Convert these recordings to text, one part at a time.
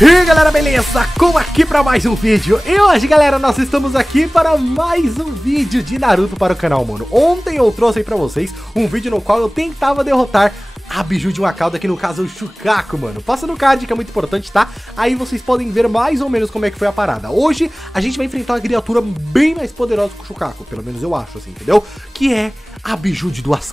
E galera, beleza? Como aqui para mais um vídeo E hoje galera, nós estamos aqui para mais um vídeo de Naruto para o canal, mano Ontem eu trouxe aí pra vocês um vídeo no qual eu tentava derrotar a Biju de uma cauda, que no caso é o Shukaku, mano Passa no card que é muito importante, tá? Aí vocês podem ver mais ou menos como é que foi a parada Hoje a gente vai enfrentar uma criatura bem mais poderosa que o Shukaku Pelo menos eu acho, assim, entendeu? Que é a Biju de duas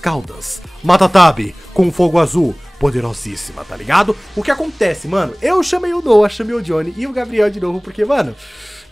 caudas Matatabi, com fogo azul poderosíssima, tá ligado? O que acontece, mano? Eu chamei o Noah, chamei o Johnny e o Gabriel de novo, porque, mano,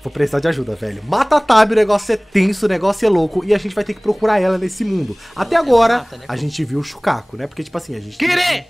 vou precisar de ajuda, velho. Mata a Tab, o negócio é tenso, o negócio é louco e a gente vai ter que procurar ela nesse mundo. Até agora, mata, né? a gente viu o Chucaco, né? Porque, tipo assim, a gente... Kire!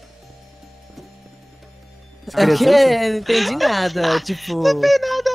É que não entendi nada, tipo... Não fez nada!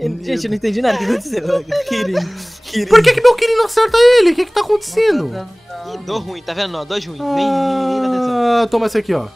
Gente, eu não entendi nada o que aconteceu. Kirin. Kirin. Por que, que meu Kirin não acerta ele? O que que tá acontecendo? Não, não, Ih, dou ruim, tá vendo? Não, dois ruins. Ah, nem, nem, nem atenção. Toma esse aqui, ó.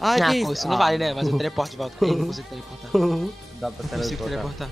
Ah, ah isso? isso não vale, né? Mas eu teleporto de volta. Eu não consigo teleportar. Dá pra teleportar. Consigo teleportar.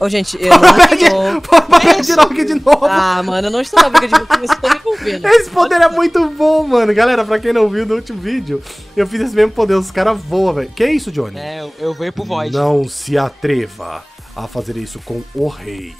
Ô, gente, eu não estou... Pode de novo de novo. Ah, mano, eu não estou na briga de vocês, eu estou me envolvendo. Esse poder é muito bom, mano. Galera, pra quem não viu no último vídeo, eu fiz esse mesmo poder. Os caras voam, velho. Que isso, Johnny? É, eu, eu vou pro Void. Não se atreva a fazer isso com o rei.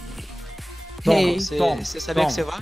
Toma, você, toma, você sabia toma. que você vai?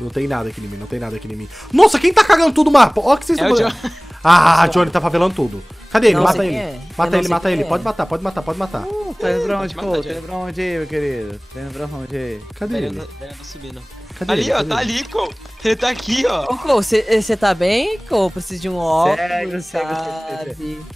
Não tem nada aqui em mim, não tem nada aqui em mim. Nossa, quem tá cagando tudo o mapa? Olha que vocês é estão... John... Ah, Johnny tá favelando tudo. Cadê ele? Não, mata ele. É. Mata ele, mata ele. É. Pode matar, pode matar, pode matar. Uh, tá indo pra onde, pô? Tá indo pra onde aí, meu querido? Tá indo pra onde aí? Cadê ele? Tá subindo. Cadê ali, ele? ó, tá ali, Cole. Ele tá aqui, ó. Ô, Cole, você tá bem, Cole? Precisa de um óculos, sabe?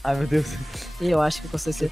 Ai, meu Deus. Eu acho que você...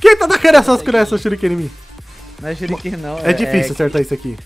Quem tá tacando essas, essas shuriken em mim? Não é shuriken não. É, é difícil acertar isso aqui.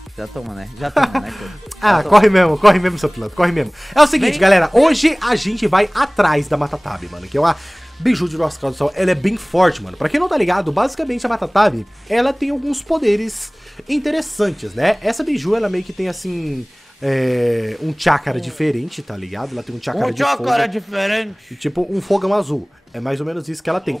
Já toma, né? Já toma, né? ah, toma. corre mesmo, corre mesmo, seu piloto, corre mesmo. É o seguinte, Vem. galera, hoje a gente vai atrás da Matatabi, mano, que é uma biju de Roscal do Sol. Ela é bem forte, mano. Pra quem não tá ligado, basicamente a Matatabi, ela tem alguns poderes interessantes, né? Essa biju, ela meio que tem, assim, é, um chakra diferente, tá ligado? Ela tem um chakra um de. Um diferente. Tipo um fogão azul. É mais ou menos isso que ela tem.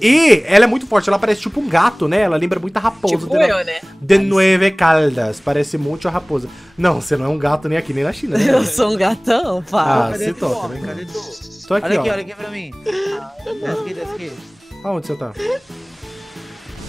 E ela é muito forte, ela parece tipo um gato, né? Ela lembra muito a raposa. Tipo de, eu, né? De Nueve Caldas. Parece muito a raposa. Não, você não é um gato nem aqui, nem na China, né? Eu sou um gatão, pá. Ah, você toca, né? Tô aqui, olha aqui, ó. olha aqui pra mim. desce aqui, desce aqui. Aonde você tá?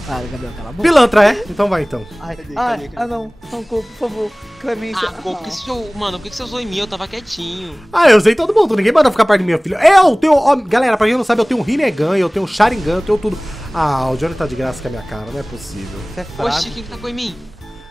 Para, Gabriel, cala a boca. Pilantra, é? Então vai, então. Ai, cadê, ai, cadê, cadê? ah não, Socorro, por favor. Clemência. Ah, pô, por que você, mano, por que você usou em mim? Eu tava quietinho. Ah, eu usei todo mundo, ninguém manda ficar perto de mim, filho. Eu tenho, ó, galera, pra quem não sabe, eu tenho Rinnegan, eu tenho Sharingan, eu tenho tudo. Ah, o Johnny tá de graça com a minha cara, não é possível. Você é Oxi, quem que tá com em mim?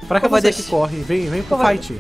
Pra que você deixar... que corre? Vem, vem pro fight.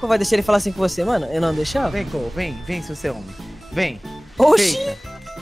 Pô, vai deixar ele falar assim com você, mano? Eu não deixar? Vem, Cole, vem, vem se você é homem. Vem. Oxi!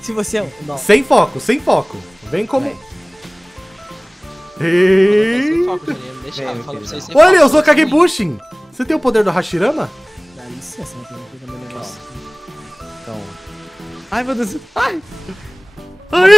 Se você é homem. Sem foco, sem foco. Vem como... Vem. E... Olha, eu sou Kagebushin. Você tem o poder do Hashirama? Dá licença, não tem o negócio. Calma. Ai, meu Deus. Ai. Ai.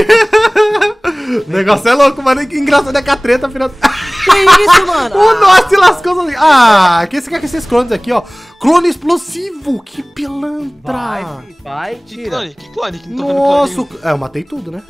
o negócio é louco, mano. Que engraçado é que a treta afinal. Que isso, mano? o nosso se lascou sozinho. Ah, que esse quer que esses clones aqui, ó. Clone explosivo. Que pilantra. Vai, vai, tira. Que clone? Que clone? Que não Nossa, é, eu matei tudo, né?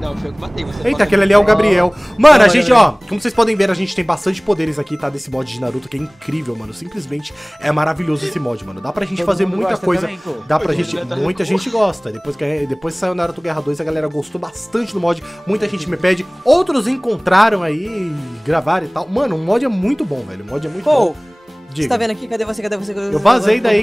Não, foi eu que matei você. Eita, aquele ali é o Gabriel. Mano, não, a gente, ó, como vocês podem ver, a gente tem bastante poderes aqui, tá? Desse mod de Naruto, que é incrível, mano. Simplesmente é maravilhoso esse mod, mano. Dá pra gente Todo fazer muita coisa. Também, Dá pra gente. Muita gente gosta. Depois que depois que saiu Naruto Guerra 2, a galera gostou bastante do mod. Muita gente me pede. Outros encontraram aí, gravaram e tal. Mano, o mod é muito bom, velho. O mod é muito Pô. bom. Diga. Você tá vendo aqui? Cadê você? Cadê você? Eu vazei daí,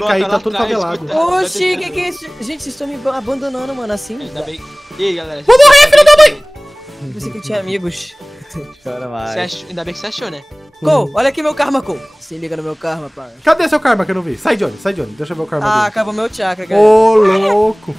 caí, tá tudo favelado. Oxi, que que é isso? Gente, vocês estão me abandonando, mano, assim. Ainda bem. E aí, galera? Vou morrer, filho da mãe! Pensei que tinha amigos. Chora mais. Achou, ainda bem que você achou, né? Cole, olha aqui meu karma, Cole. Se liga no meu karma, pai. Cadê seu karma que eu não vi? Sai, Johnny, sai, Johnny. Deixa eu ver o karma Ah, dele. acabou meu chakra, galera. Ô, louco.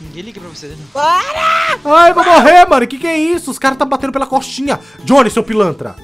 Ninguém liga pra você, né? Para! Ai, eu vou morrer, mano. Que que é isso? Os caras tá batendo pela costinha. Johnny, seu pilantra.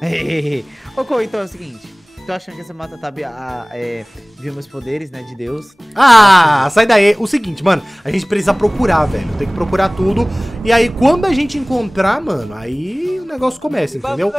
Ô, Cole, então é o seguinte tô achando que essa mata tá a, é, viu meus poderes, né, de Deus. Ah, sai daí. O seguinte, mano, a gente precisa procurar, velho. Tem que procurar tudo. E aí, quando a gente encontrar, mano, aí o negócio começa, entendeu?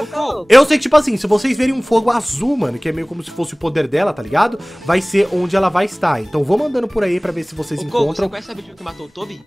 Eu sei que, tipo assim, se vocês verem um fogo azul, mano, que é meio como se fosse o poder dela, tá ligado? Vai ser onde ela vai estar. Então vou mandando por aí pra ver se vocês Ô, encontram. Você conhece a biju que matou o Toby?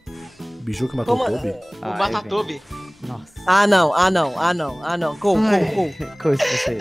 Biju que matou Como? o Toby? O ah, Matatobi. Nossa. Ah, não, ah, não, ah, não, ah, não. Go, go, go. Coisa você.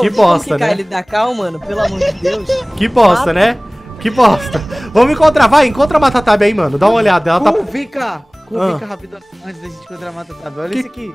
Que bosta, né? ele da cal, mano, pelo amor de Deus. Que bosta, né? Que bosta. Vamos encontrar, vai, encontra a Matatabi aí, mano. Dá uma olhada. Ela tá. vem cá. Cole, Ah. vem cá rápido antes da gente encontrar a Matatab. Olha Que- isso aqui.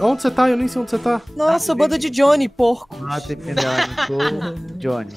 Onde você tá? Eu nem sei onde você tá. Nossa, banda de Johnny, porco. Mata pendane, Cole, Johnny.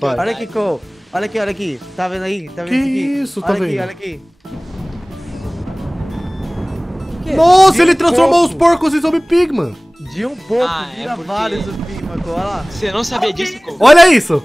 Vai. Olha aqui, Cole. Olha aqui, olha aqui. Tá vendo aí? Tá vendo Que aqui? isso, tô olha aqui, vendo. olha aqui. Nossa, De ele um transformou os pouco. porcos em zombie pigman. De um pouco, Ah, é vira porque- vários Você não sabia disso, Cole? Olha isso.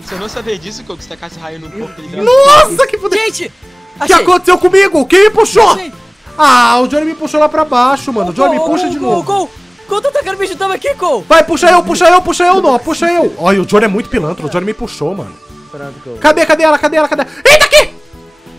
Você não sabia disso? Que você tacasse raio no corpo dele. Nossa, que foda... Gente! O que aconteceu comigo? Quem me puxou? Achei! Ah, o Johnny me puxou lá pra baixo, mano. Johnny, Gol, puxa de novo. Gol! Gol, tá atacando bicho tamo aqui, Cole! Vai, puxa eu, puxa eu, puxa eu, não, puxa eu. Olha, o Johnny é muito pilantra, o Johnny me puxou, mano. Pronto, Cole. Cadê, cadê ela, cadê ela, cadê ela? Eita, aqui!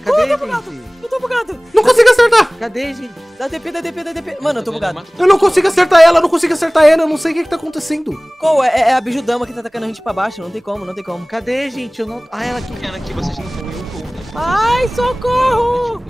Cadê, gente? Tô bugado! Não consigo acertar. Cadê, gente? Dá TP, dá TP, dá TP. Mano, eu tô bugado. Eu não consigo acertar ela, eu não consigo acertar ela, eu não sei o que que tá acontecendo. Cole, é, é a bijudama que tá atacando a gente pra baixo. Não tem como, não tem como. Cadê, gente? Eu não... Ah, ela aqui. Pena que vocês não estão eu, Cole. Ai, socorro!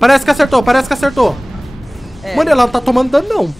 Parece que acertou, parece que acertou. É. Mano, ela não tá tomando dano, não.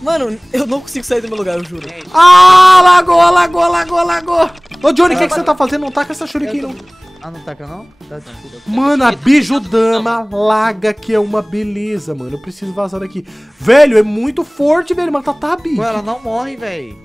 Mano, eu não consigo sair do meu lugar, eu juro. Ah, lagou, lagou, lagou, lagou. Ô, Johnny, o que, que você tá fazendo? Não taca essa shuriken, não. Ah, não taca não? Tá, desculpa. Mano, a bijudama laga que é uma beleza, mano. Eu preciso vazar daqui. Velho, é muito forte, velho. Mas tá tabi. Pô, ela não morre, velho.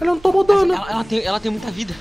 Ela não tomou dano. Ela, ela tem, ela tem muita vida.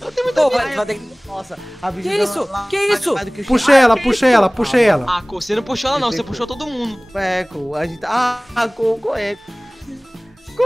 Ela tem muita Pô, vida. vai, vai ter. Nossa, a bicho Que isso? Que isso? Puxei ela, puxei ela, puxei ela. Ah, você não puxou ela não, você puxou todo mundo. É, Cole, a gente... Ah, Cole, Cole,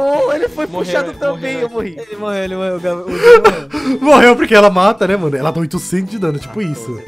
é. Ele foi Morreu, puxado também, morreu. eu morri. Ele morreu, ele morreu, o Gabriel- o Gabriel morreu. Morreu porque ela mata, né, mano? Ela dá 800 de dano, tipo isso.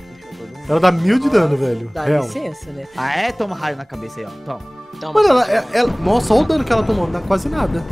Ela dá mil de dano, velho. Dá Real. licença, né? Ah, é? Toma raio na cabeça aí, ó. Toma. Então, Mano, ela, ela, ela- Nossa, olha o dano que ela tomou. Não é quase nada.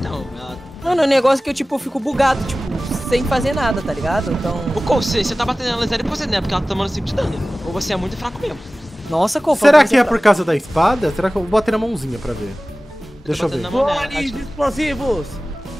Não, ela... Mano, o negócio é que eu, tipo, fico bugado, tipo, sem fazer nada, tá ligado? Então... Ô, Cole, você, você tá batendo ela 0%, né? Porque ela tá tomando 5 de dano. Ou você é muito fraco mesmo. Nossa, Cole, Será que é você- por causa da espada? Será que eu vou bater na mãozinha pra ver? Deixa eu batendo ver. Acho- explosivos!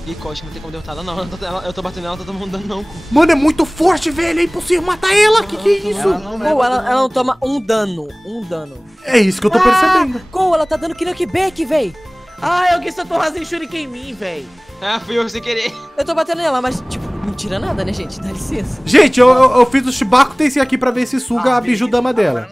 Ih, que não tem como derrotar ela não. Eu tô, ela- eu tô batendo ela, ela tá tomando dano não, Cole. Mano, é muito forte, velho. É impossível matar ela. Que que é isso? Ela não Pô, ela, ela não toma um dano, um dano. É isso que eu tô percebendo. Cole, ela tá dando knockback, véi. Ah, alguém soltou razão shuriken em mim, velho. Ah, fui eu sem querer. Eu tô batendo nela, mas, tipo, não tira nada, né, gente? Dá licença. Gente, eu, eu, eu fiz o Shibaku Tensei aqui pra ver se suga a bijudama dela.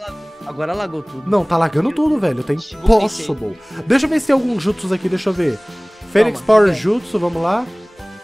Agora lagou tudo. Não, tá lagando tudo, velho. Tá impossible. Deixa eu ver se tem alguns jutsus aqui, deixa eu ver. Fênix Power é. Jutsu, vamos lá.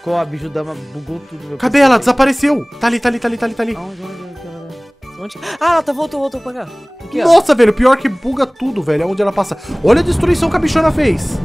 Com a bijudama bugou tudo. Meu Cadê ela? Desapareceu. Tá ali, tá ali, tá ali, tá ali, tá ali. Onde, onde, onde? Onde? Ah, ela tá, voltou, voltou pra cá. Aqui, ó. Nossa, velho, pior que buga tudo, velho. Aonde ela passa. Olha a destruição que a bichona fez.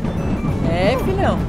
É, filhão.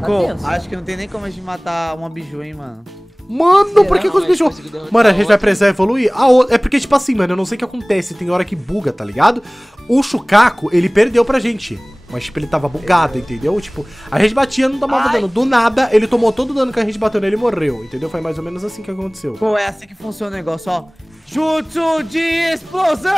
Tá acho que não tem nem como a gente matar uma biju, hein, mano. Mano, Será? por que, que os bichos. Mano, a gente vai precisar evoluir. A outra... É porque, tipo assim, mano, eu não sei o que acontece. Tem hora que buga, tá ligado? O Chucaco, ele perdeu pra gente. Mas, tipo, ele tava bugado, entendeu? Tipo, a gente batia, não tomava Ai. dano. Do nada, ele tomou todo o dano que a gente bateu nele e morreu, entendeu? Foi mais ou menos assim que aconteceu. Pô, é assim que funciona o negócio, ó. Jutsu de explosão!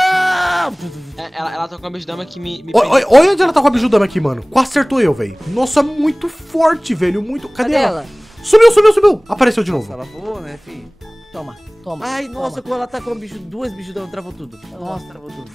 É, Ela, ela tá com a bicho que me... me Olha, olha- olha onde ela tá com a bijudama aqui, mano. Quase acertou eu, velho. Nossa, muito forte, velho. Muito. Cadê, Cadê ela? ela? Sumiu, sumiu, sumiu. Apareceu de Nossa, novo. ela voou, né, filho? Toma, toma. Ai, nossa, toma. quando ela tá com bicho, duas bijudas, travou tudo. Nossa, travou tudo.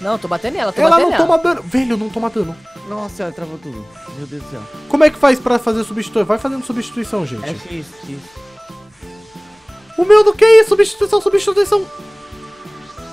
Não, tô batendo nela, tô Ela batendo não nela. toma dano. Velho, não toma dano. Nossa, ela travou tudo. Meu Deus do céu. Como é que faz pra fazer substituição? Vai fazendo substituição, gente. É X, X. O meu do que é isso? Substituição, substituição.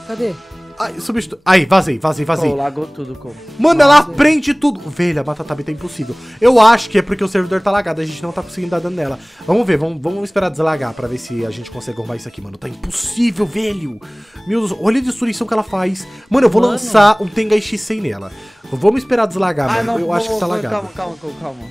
Cadê? Ai, substitu... Aí, vazei, vazei, vazei. Lagou tudo. Mano, ela aprende tudo. Velho, a Matatab tá impossível. Eu acho que é porque o servidor tá lagado, a gente não tá conseguindo dar dano nela. Vamos ver, vamos, vamos esperar deslagar pra ver se a gente consegue arrumar isso aqui, mano. Tá impossível, velho. Meu Deus, olha a destruição que ela faz. Mano, eu vou Mano. lançar um Tengai X100 nela. Vamos esperar deslagar, Ah, mano. não, eu acho que tá lagado. Calma, calma, calma, calma.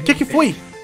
O que que foi?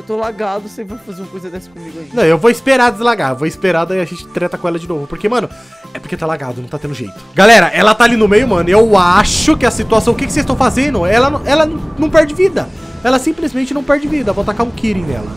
Eu tô lagado, você vai fazer uma coisa dessa comigo aí. Não, eu vou esperar deslagar. Vou esperar, daí a gente treta com ela de novo. Porque, mano, é porque tá lagado, não tá tendo jeito. Galera, ela tá ali no meio, mano. Eu acho que a situação. O que, que vocês estão fazendo? Ela, não- ela não- não perde vida. Ela simplesmente não perde vida. Vou tacar um Kirin nela.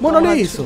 Mano, olha isso.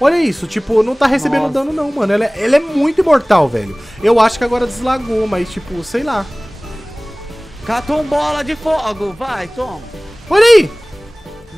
Olha isso. Tipo, não tá recebendo Nossa. dano, não, mano. Ela é, ela é muito imortal, velho. Eu acho que agora deslagou, mas, tipo, sei lá. Catou um bola de fogo, vai, toma. Olha aí.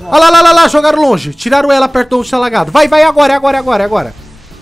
Olha lá, lá, lá, lá, jogaram longe. Tiraram ela perto do lagado. Vai, vai, agora, é agora, é agora, é agora.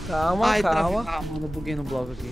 Calma, Ai, calma. travei. Ah, mano, eu buguei no bloco aqui.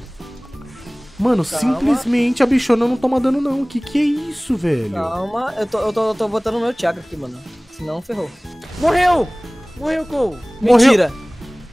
Mano, Calma. simplesmente a bichona não toma dano, não. Que que é isso, velho? Calma, eu tô, eu tô, eu tô botando o meu Thiago aqui, mano. Senão ferrou. Morreu! Morreu, Cole. Mentira.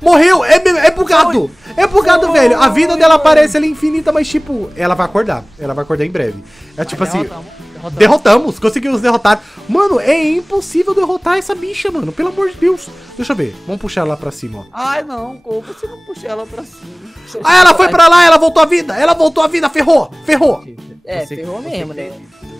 Morreu! É, é bugado! É bugado, velho! A vida dela parece ali infinita, mas tipo, ela vai acordar. Ela vai acordar em breve. É tipo assim. Derrotamos, derrotamos. derrotamos, conseguimos derrotar. Mano, é impossível derrotar essa bicha, mano. Pelo amor de Deus. Deixa eu ver. Vamos puxar ela pra cima, ó. Ai, não, como você não puxa ela pra cima? Ah, ela foi pra lá, ela voltou à vida! Ela voltou à vida, ferrou! Ferrou! É, ferrou mesmo, né?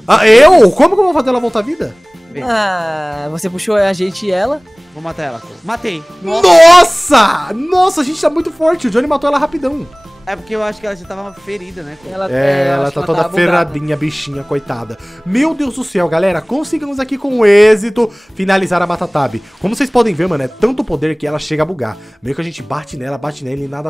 Ah, eu? Como que eu vou fazer ela voltar à vida? Ah, você puxou a gente e ela. Vou matar ela. Matei. Nossa! Nossa, a gente tá muito forte. O Johnny matou ela rapidão. É porque eu acho que ela já tava ferida, né? Ela, é, ela tá toda ferradinha, bichinha, coitada. Meu Deus do céu, galera. Conseguimos aqui com êxito finalizar a Matatab. Como vocês podem ver, mano, é tanto poder que ela chega a bugar. Meio que a gente bate nela, bate nela e nada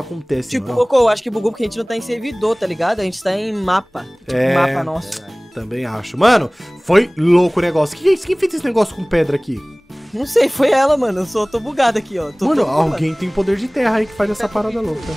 acontece. Tipo, eu acho que bugou porque a gente não tá em servidor, tá ligado? A gente tá em mapa. Tipo, é, mapa nosso. É, também acho. Mano, foi louco o negócio. Quem, quem fez esse negócio com pedra aqui? Não sei, foi ela, mano. Eu só tô bugado aqui, ó. Tô mano, alguém tem poder de terra aí que faz essa parada louca.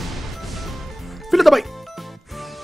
Filho da mãe!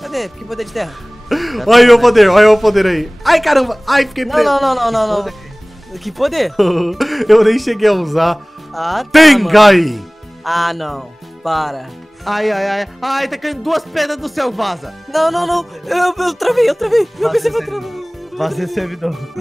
Cadê? Que poder de terra? olha o meu poder, olha o poder aí. Ai, caramba! Ai, fiquei preso. Não, não, não, não, não, não. Que poder? eu nem cheguei a usar. Ah, tá, Tengai! Ah, não. Para. Ai, ai, ai. Ai, tá caindo duas pedras do céu, vaza. Não, não, não. Eu, eu travei, eu travei. Meu PC vai travar. Vaza servidor.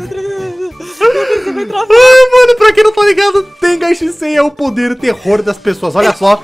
Ai, mano, pra quem não tá ligado, Tengai Shisei é o poder o terror das pessoas. Olha só.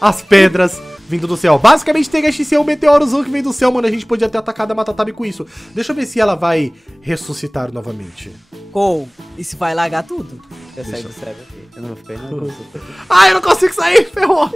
As pedras vindo do céu. Basicamente, Tengai Shisei é um meteorozão que vem do céu, mano. A gente podia ter atacado a Matatabi com isso. Deixa eu ver se ela vai ressuscitar novamente. Cole, isso vai lagar tudo? Eu saio do céu aqui. Eu não vou ficar aí, não. Eu não consigo sair. Ferrou.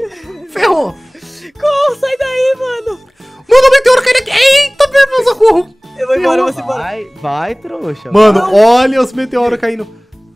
Ferrou. Cole, sai daí, mano. Mano, o meteoro caiu aqui. Eita, meu socorro. Eu vou embora, eu vou embora. Vai, vai, trouxa. Mano, vai. olha os meteoros caindo.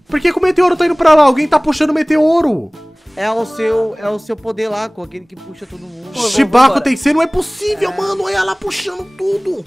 Por que, que o meteoro tá indo pra lá? Alguém tá puxando o meteoro. É o seu, é o seu poder lá, com aquele que puxa todo mundo. Chibaco tem ser, não é possível, é. mano. Olha lá puxando tudo.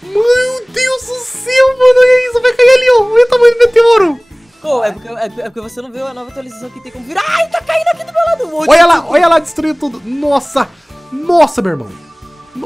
Meu Deus do céu, mano. Olha isso, vai cair ali, ó. Olha o tamanho do meteoro. Oh, é, porque, é, é porque você não viu a nova atualização que tem como virar. Ai, tá caindo aqui do meu lado. Olha lá, olha lá, destruiu tudo. Nossa, nossa, meu irmão.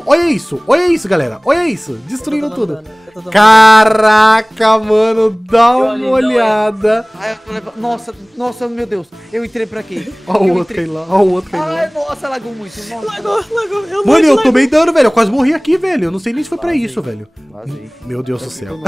Olha isso, olha isso, galera. Olha isso, destruindo tudo. Caraca, mano, dá uma olhada. Ai, nossa, nossa, meu Deus. Eu entrei pra quê? Olha o outro aí lá, olha o outro aí lá. Ai, nossa, lagou muito. Nossa, lagou, lagou. Eu mano, eu tomei dano, velho. Eu quase morri aqui, velho. Eu não sei nem se foi pra isso, velho. Meu Deus do céu.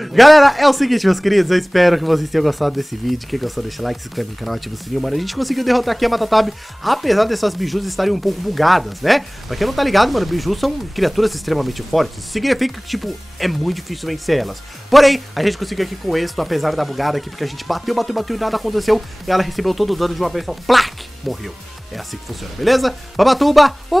Galera, é o seguinte, meus queridos. Eu espero que vocês tenham gostado desse vídeo. Quem gostou, deixa like, se inscreve no canal, ativa o sininho, mano. A gente conseguiu derrotar aqui a Matatab, apesar dessas bijus estarem um pouco bugadas, né? Pra quem não tá ligado, mano, bijus são criaturas extremamente fortes. Significa que, tipo, é muito difícil vencer elas. Porém, a gente conseguiu aqui com êxito, apesar da bugada aqui, porque a gente bateu, bateu, bateu e nada aconteceu. E ela recebeu todo o dano de uma vez só. Plac! Morreu. É assim que funciona, beleza? Babatuba, o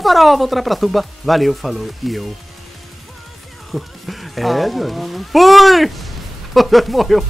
farol, voltar pra tuba. Valeu, falou e eu. É, ah, mano. Fui! Morreu.